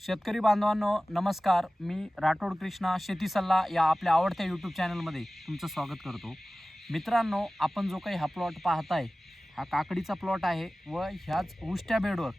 शेतकरी बांधवांनो नमस्कार. मी राठोड कृष्णा शेती सल्ला या आपल्या आवडत्या यूट्यूब चॅनलमध्ये तुमचं स्वागत करतो. मित्रांनो आपण जो काही हा प्लॉट पाहताय हा काकडीचा प्लॉट आहे व ह्याच उष्ट्या बेडवर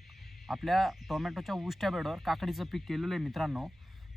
आपल्या टोमॅटोच्या उष्ट्या बेडवर काकडीचं पीक केलेलं आहे मित्रांनो.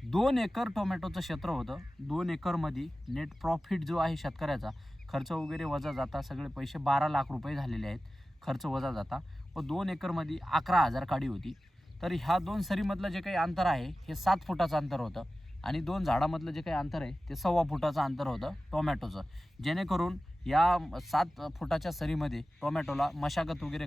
दोन एकर टोमॅटोचं क्षेत्र होतं. दोन एकरमध्ये नेट प्रॉफिट जो आहे शेतकऱ्याचा खर्च वगैरे वजा जाता सगळे पैसे बारा लाख रुपये झालेले आहेत खर्च वजा जाता व दोन एकरमध्ये अकरा हजार काडी होती. तर ह्या दोन सरीमधलं जे काही अंतर आहे हे सात फुटाचं अंतर होतं. आणि दोन झाडामधलं जे काही अंतर आहे ते सव्वा फुटाचं अंतर होतं टोमॅटोचं. जेणेकरून या सात फुटाच्या सरीमध्ये टोमॅटोला मशागत वगैरे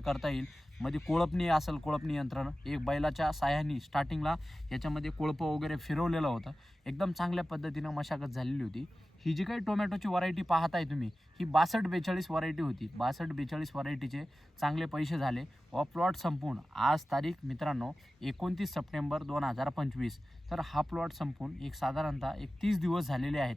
करता येईल. मध्ये कोळपणी असेल कोळपणी यंत्रण एक बैलाच्या साह्याने स्टार्टिंगला याच्यामध्ये कोळपं वगैरे फिरवलेलं होतं. एकदम चांगल्या पद्धतीनं मशागत झालेली होती. ही जी काही टोमॅटोची व्हरायटी पाहताय तुम्ही ही बासष्ट बेचाळीस व्हरायटी होती. बासष्ट बेचाळीस व्हरायटीचे चांगले पैसे झाले. व प्लॉट संपून आज तारीख मित्रांनो एकोणतीस सप्टेंबर दोन हजार पंचवीस. तर हा प्लॉट संपून एक साधारणतः एक तीस दिवस झालेले आहेत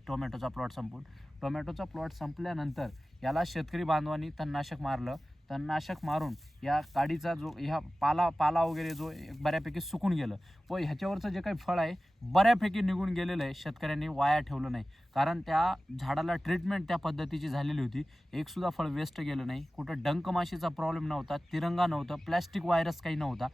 टोमॅटोचा प्लॉट संपून. टोमॅटोचा प्लॉट संपल्यानंतर याला शेतकरी बांधवांनी तणनाशक मारलं. तणनाशक मारून या काडीचा जो ह्या पाला पाला वगैरे जो बऱ्यापैकी सुकून गेलं. व ह्याच्यावरचं जे काही फळ आहे बऱ्यापैकी निघून गेलेलं आहे. शेतकऱ्यांनी वाया ठेवलं नाही. कारण त्या झाडाला ट्रीटमेंट त्या पद्धतीची झालेली होती. एकसुद्धा फळ वेस्ट गेलं नाही. कुठं डंकमाशीचा प्रॉब्लेम नव्हता तिरंगा नव्हता प्लॅस्टिक व्हायरस काही नव्हता.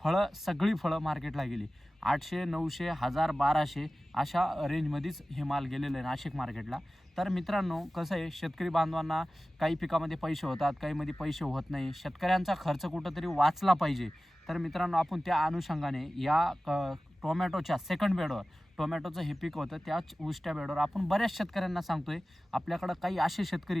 फळं सगळी फळं मार्केटला गेली. आठशे नऊशे हजार बाराशे अशा रेंजमध्येच हे माल गेलेलं आहे नाशिक मार्केटला. तर मित्रांनो कसं आहे शेतकरी बांधवांना काही पिकामध्ये पैसे होतात काहीमध्ये पैसे होत नाही. शेतकऱ्यांचा खर्च कुठंतरी वाचला पाहिजे. तर मित्रांनो आपण त्या अनुषंगाने या क टोमॅटोच्या सेकंड बेडवर टोमॅटोचं हे पीक होतं त्याच उष्ट्या बेडवर आपण बऱ्याच शेतकऱ्यांना सांगतोय आपल्याकडं काही असे शेतकरी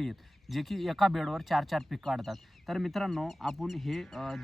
आहेत जे की एका बेडवर चार चार पीक काढतात. तर मित्रांनो आपण हे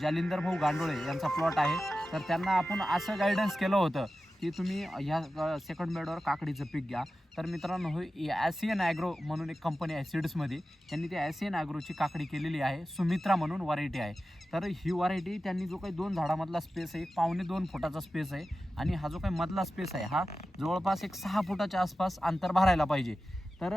जालिंदर भाऊ गांडोळे यांचा प्लॉट आहे. तर त्यांना आपण असं गायडन्स केलं होतं की तुम्ही ह्या सेकंड बेडवर काकडीचं पीक घ्या. तर मित्रांनो हे ॲसियन ॲग्रो म्हणून एक कंपनी आहे सीड्समध्ये त्यांनी ती ॲसियन ॲग्रोची काकडी केलेली आहे सुमित्रा म्हणून व्हरायटी आहे. तर ही व्हरायटी त्यांनी जो काही दोन झाडामधला स्पेस आहे एक पावणे दोन फुटाचा स्पेस आहे आणि हा जो काही मधला स्पेस आहे हा जवळपास एक सहा फुटाच्या आसपास अंतर भरायला पाहिजे. तर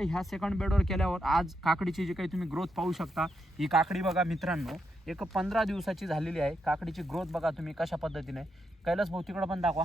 ह्या सेकंड बेडवर केल्यावर आज काकडीची जी काही तुम्ही ग्रोथ पाहू शकता ही काकडी बघा मित्रांनो एक पंधरा दिवसाची झालेली आहे. काकडीची ग्रोथ बघा तुम्ही कशा पद्धतीने. कैलास भाऊ तिकडं पण दाखवा.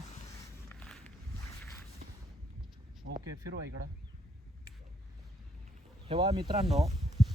ओके फिरवा इकडं. तेव्हा मित्रांनो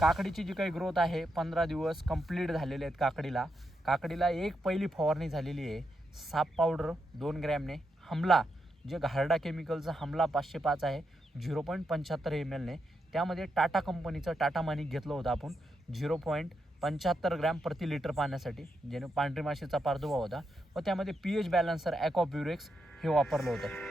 काकडीची जी काही ग्रोथ आहे पंधरा दिवस कंप्लीट झालेले आहेत काकडीला. काकडीला एक पहिली फवारणी झालेली आहे. साप पावडर दोन ग्रॅमने हमला जे घारडा केमिकलचा हमला पाचशे पाच आहे. झिरो पॉईंट पंच्याहत्तर एम एलने त्यामध्ये टाटा कंपनीचं टाटा मानिक घेतलं होतं आपण. झिरो पॉईंट पंच्याहत्तर ग्रॅम प्रति लिटर पाण्यासाठी ज्याने पांढरी माशीचा प्रादुर्भाव होता. व त्यामध्ये पी एच बॅलन्सर ॲकॉप्युरेक्स हे वापरलं होतं.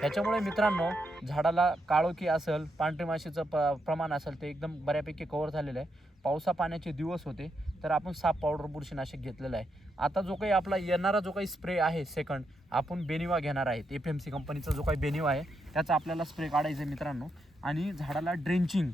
त्याच्यामुळे मित्रांनो झाडाला काळोखी असेल पांढरी माशीचं प प्रमाण असेल ते एकदम बऱ्यापैकी कवर झालेलं आहे. पावसा पाण्याचे दिवस होते तर आपण साप पावडर बुरशीनाशक घेतलेलं आहे. आता जो काही आपला येणारा जो काही स्प्रे आहे सेकंड आपण बेनिवा घेणार आहेत. एफ एम सी कंपनीचा जो काही बेनिवा आहे त्याचा आपल्याला स्प्रे काढायचा आहे मित्रांनो. आणि झाडाला ड्रेंचिंग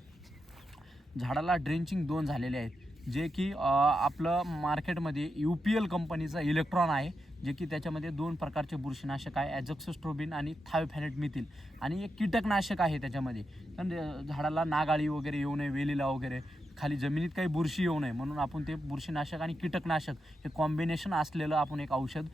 झाडाला ड्रेंचिंग दोन झालेले आहेत. जे की आपलं मार्केटमध्ये यू पी एल कंपनीचा इलेक्ट्रॉन आहे. जे की त्याच्यामध्ये दोन प्रकारचे बुरशीनाशक आहे ॲझॉक्सिस्ट्रोबिन आणि थायोफॅनेट मिथिल आणि एक कीटकनाशक आहे त्याच्यामध्ये. पण झाडाला नागाळी वगैरे येऊ नये वेलीला वगैरे खाली जमिनीत काही बुरशी येऊ नये म्हणून आपण ते बुरशीनाशक आणि कीटकनाशक हे कॉम्बिनेशन असलेलं आपण एक औषध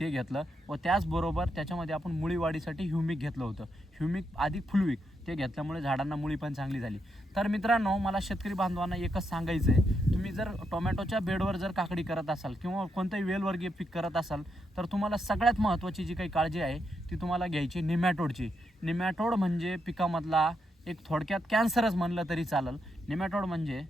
ते घेतलं व त्याचबरोबर त्याच्यामध्ये आपण मुळीवाढीसाठी ह्युमिक घेतलं होतं. ह्युमिक अधिक फुलविक ते घेतल्यामुळे झाडांना मुळी पण चांगली झाली. तर मित्रांनो मला शेतकरी बांधवांना एकच सांगायचं आहे तुम्ही जर टोमॅटोच्या बेडवर जर काकडी करत असाल किंवा कोणतंही वेलवर्गीय पीक करत असाल तर तुम्हाला सगळ्यात महत्त्वाची जी काही काळजी आहे ती तुम्हाला घ्यायची निमॅटोडची. निमॅटोड म्हणजे पिकामधला एक थोडक्यात कॅन्सरच म्हणलं तरी चालेल. निमॅटोड म्हणजे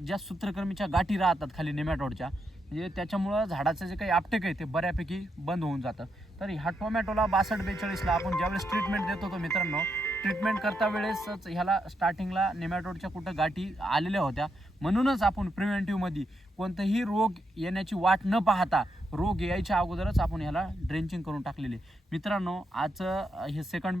ज्या सूत्रकर्मीच्या गाठी राहतात खाली निमॅटोडच्या म्हणजे त्याच्यामुळं झाडाचं जे काही आपटेक आहे ते बऱ्यापैकी बंद होऊन जातं. तर ह्या टोमॅटोला बासष्ट बेचाळीसला आपण ज्यावेळेस ट्रीटमेंट देत होतो मित्रांनो ट्रीटमेंट करता वेळेसच ह्याला स्टार्टिंगला निमॅटोडच्या कुठं गाठी आलेल्या होत्या. म्हणूनच आपण प्रिव्हेंटिव्हमध्ये कोणताही रोग येण्याची वाट न पाहता रोग यायच्या अगोदरच आपण ह्याला ड्रेंचिंग करून टाकलेले. मित्रांनो आजचं हे सेकंड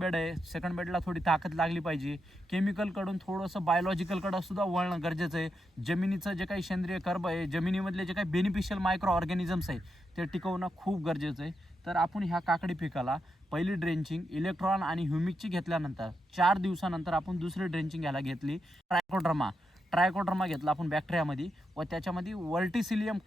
बेड आहे. सेकंड बेडला थोडी ताकद लागली पाहिजे. केमिकलकडून थोडंसं बायोलॉजिकलकडं सुद्धा वळणं गरजेचं आहे. जमिनीचं जे काही सेंद्रिय कर्ब आहे जमिनीमधले जे काही बेनिफिशियल मायक्रो ऑर्गॅनिझम्स आहे ते टिकवणं खूप गरजेचं आहे. तर आपण ह्या काकडी पिकाला पहिली ड्रेंचिंग इलेक्ट्रॉन आणि ह्युमिकची घेतल्यानंतर चार दिवसानंतर आपण दुसरी ड्रेंचिंग घ्यायला घेतली. ट्रायकोड्रमा ट्रायकोड्रमा घेतला आपण बॅक्टेरियामध्ये व त्याच्यामध्ये वर्टिसिलियम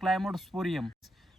क्लायमोडस्पोरियम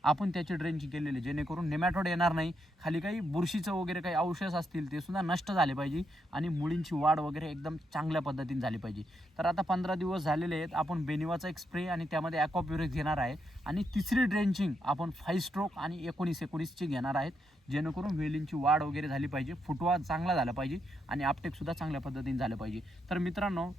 आपण त्याची ड्रेंचिंग केलेली जेणेकरून नेमॅटोड येणार नाही. खाली काही बुरशीचं वगैरे काही अवशेष असतील ते सुद्धा नष्ट झाले पाहिजे आणि मुळींची वाढ वगैरे एकदम चांगल्या पद्धतीने झाली पाहिजे. तर आता पंधरा दिवस झालेले आहेत. आपण बेनिवाचा एक स्प्रे आणि त्यामध्ये ॲक्वाप्युरिक घेणार आहे. आणि तिसरी ड्रेंचिंग आपण फाईव्ह स्ट्रोक आणि एकोणीस एकोणीसची घेणार आहेत. जेणेकरून वेलींची वाढ वगैरे झाली पाहिजे. फुटवा चांगला झाला पाहिजे आणि आपटेकसुद्धा चांगल्या पद्धतीने झालं पाहिजे. तर मित्रांनो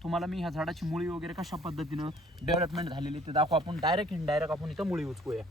तुम्हाला मी ह्या झाडाची मुळी वगैरे कशा पद्धतीनं डेव्हलपमेंट झालेली ते दाखवू. आपण डायरेक्ट इनडायरेक्ट आपण इथं मुळी उचकूया.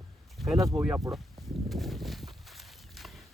पहिलाच बघूया पुढं.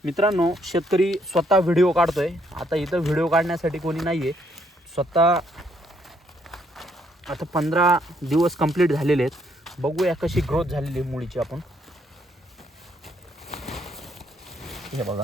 मित्रांनो शेतकरी स्वतः व्हिडिओ काढतोय. आता इथं व्हिडिओ काढण्यासाठी कोणी नाही आहे स्वतः आता पंधरा दिवस कंप्लीट झालेले आहेत. बघूया कशी ग्रोथ झालेली आहे मुळीची आपण. हे बघा.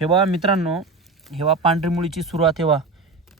हे बघा मित्रांनो हे बघा पांढरी मुळीची सुरुवात. हे बघा.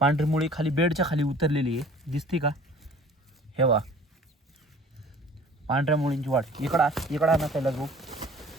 पांढरी मुळी खाली बेडच्या खाली उतरलेली आहे. दिसते का? हे बघा. पांढऱ्या मुळींची वाढ. इकडा इकडा ना जाऊ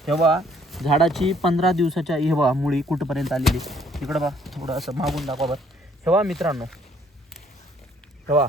तेव्हा झाडाची पंधरा दिवसाच्या हे मुळी कुठपर्यंत आलेली? इकडं बा थोडं असं मागून दाखवा बघ तेव्हा मित्रांनो तेव्हा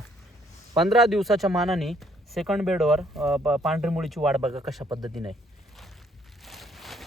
पंधरा दिवसाच्या मानाने सेकंड बेडवर प- पांढरी मुळीची वाढ बघा कशा पद्धतीने. आहे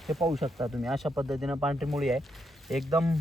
हे पाहू शकता तुम्ही अशा पद्धतीनं पांढरी मुळी आहे. एकदम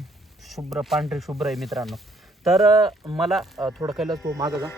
शुभ्र पांढरी शुभ्र आहे मित्रांनो. तर मला थोडं कैलास तो मागं का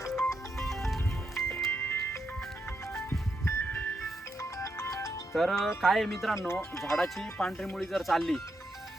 तर काय आहे मित्रांनो झाडाची पांढरी मुळी जर चालली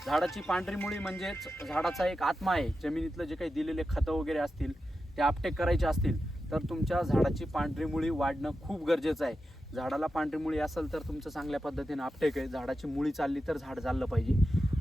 झाडाची पांढरी मुळी म्हणजेच झाडाचा एक आत्मा आहे. जमिनीतलं जे काही दिलेले खतं वगैरे असतील ते आपटेक करायचे असतील तर तुमच्या झाडाची पांढरी मुळी वाढणं खूप गरजेचं आहे. झाडाला पांढरी मुळी असेल तर तुमचं चांगल्या पद्धतीनं आपटेक आहे. झाडाची मुळी चालली तर झाड चाललं पाहिजे.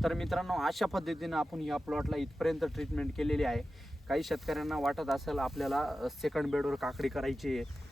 तर मित्रांनो अशा पद्धतीनं आपण या प्लॉटला इथपर्यंत ट्रीटमेंट केलेली आहे. काही शेतकऱ्यांना वाटत असेल आपल्याला सेकंड बेडवर काकडी करायची आहे.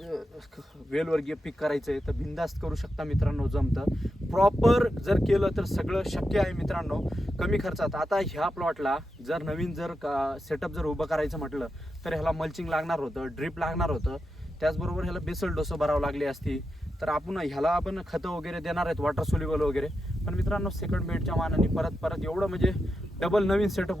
वेलवर्गीय पीक करायचं आहे तर बिंदास्त करू शकता मित्रांनो जमतं. प्रॉपर जर केलं तर सगळं शक्य आहे मित्रांनो कमी खर्चात. आता ह्या प्लॉटला जर नवीन जर का सेटअप जर उभं करायचं म्हटलं तर ह्याला मल्चिंग लागणार होतं ड्रीप लागणार होतं. त्याचबरोबर ह्याला बेसल डोसं भरावं लागली असती. तर आपण ह्याला आपण खतं वगैरे देणार आहेत वॉटर सोल्युबल वगैरे. पण मित्रांनो सेकंड बेडच्या मानाने परत परत एवढं म्हणजे डबल नवीन सेटअप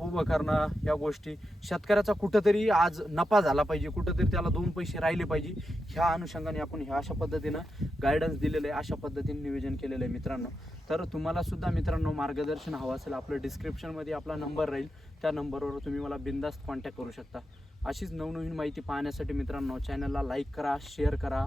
उभं करणं या गोष्टी. शेतकऱ्याचा कुठंतरी आज नफा झाला पाहिजे कुठंतरी त्याला दोन पैसे राहिले पाहिजे. ह्या अनुषंगाने आपण ह्या अशा पद्धतीनं गायडन्स दिलेलं आहे अशा पद्धतीने नियोजन केलेलं आहे मित्रांनो. तर तुम्हाला सुद्धा मित्रांनो मार्गदर्शन हवं असेल आपलं डिस्क्रिप्शनमध्ये आपला नंबर राहील. त्या नंबरवर तुम्ही मला बिंदास्त कॉन्टॅक्ट करू शकता. अशीच नवनवीन माहिती पाहण्यासाठी मित्रांनो चॅनलला लाईक करा शेअर करा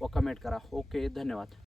व कमेंट करा. ओके धन्यवाद.